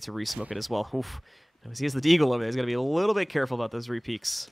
to resmoke it as well. Oof. As he has the deagle of it, he's going to be a little bit careful about those repeaks.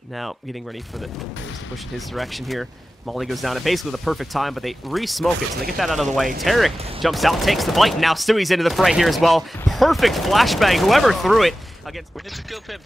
Now, getting ready for the to push in his direction here. Molly goes down at basically the perfect time, but they re-smoke it, so they get that out of the way. tarik jumps out, takes the bite, and now Stewie's into the fray here as well. Perfect flashbang, whoever threw it against... We need to kill Pimp.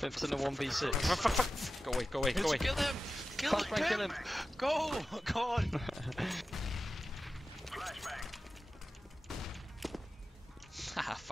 Pimp's in the 1v6. Fuck, fuck, fuck. Go away, go away, go away. kill him! Kill Flashbang, him! kill him. Go! Go on!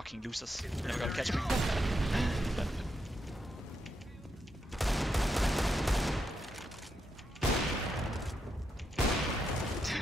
fucking losers. You're never gonna catch me.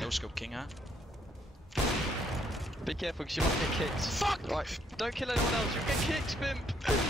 no scope king, huh? Be careful because you might get kicked. Fuck! Right, don't kill anyone else, you'll get kicked, Pimp!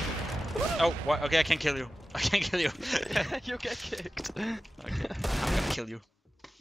Oh, what? Okay, I can't kill you. I can't kill you. you'll get kicked. Okay, I'm gonna kill you.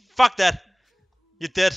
Fuck that! You're dead.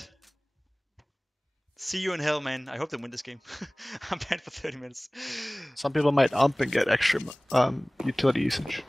See you in hell, man. I hope they win this game. I'm banned for 30 minutes. Some people might ump and get extra um, utility usage.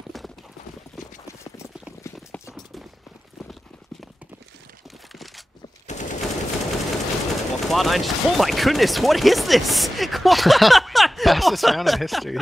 Well, just... Oh my goodness, what is this? Fastest round in history.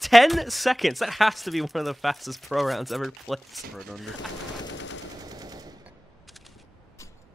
10 seconds. That has to be one of the fastest pro rounds ever played. Right under.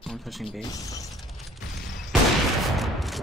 One pushing base.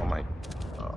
Oh my. Uh,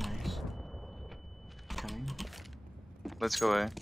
Nice. Coming. Let's go A. Yep.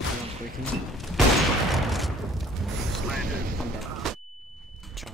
Someone's breaking. I'm dead. Chalk.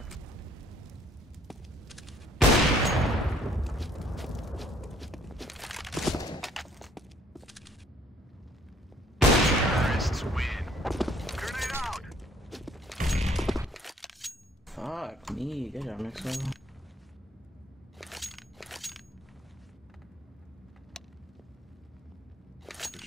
Fuck me, good job, Mixwell.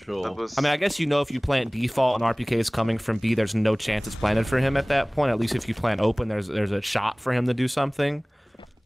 Sure. Was. I mean, I guess you know if you plant default and RPK is coming from B, there's no chance it's planted for him at that point. At least if you plant open, there's there's a shot for him to do something.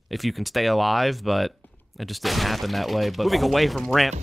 If you can stay alive, but it just didn't happen that way. But Moving away from ramp.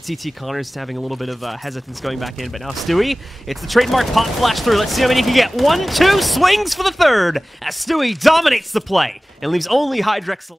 CT Connors having a little bit of uh, hesitance going back in, but now Stewie, it's the trademark pop flash through. Let's see how many he can get. One, two, swings for the third as Stewie dominates the play and leaves only Hydrex.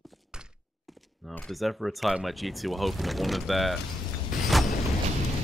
No, if there's ever a time where GT were hoping that one of their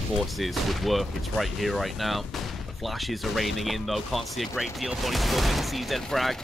forces would work, it's right here, right now. The flashes are raining in, though. Can't see a great deal. Body still getting CZ frag.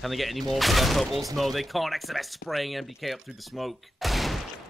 Can they get any more for their bubbles? No, they can't. XMS spraying NBK up through the smoke.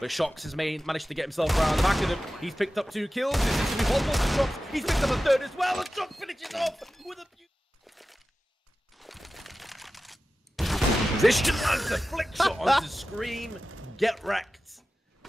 But shox has made, managed to get himself around the back of them. He's picked up two kills. This is going to be possible for shox. He's picked up a third as well. And shox finishes off with a beautiful position. And the flick shot onto screaM. Get wrecked.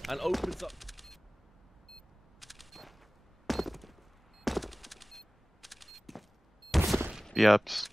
And opens up. Yups.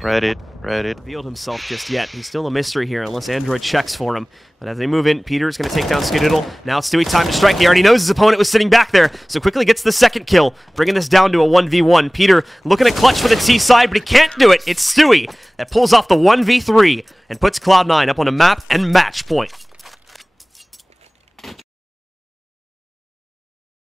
Reddit, Reddit. revealed himself just yet. He's still a mystery here unless Android checks for him. But as they move in, Peter's going to take down Skadoodle. Now it's Stewie time to strike. He already knows his opponent was sitting back there, so quickly gets the second kill, bringing this down to a 1v1. Peter looking to clutch for the T side, but he can't do it. It's Stewie that pulls off the 1v3 and puts Cloud9 up on a map and match point.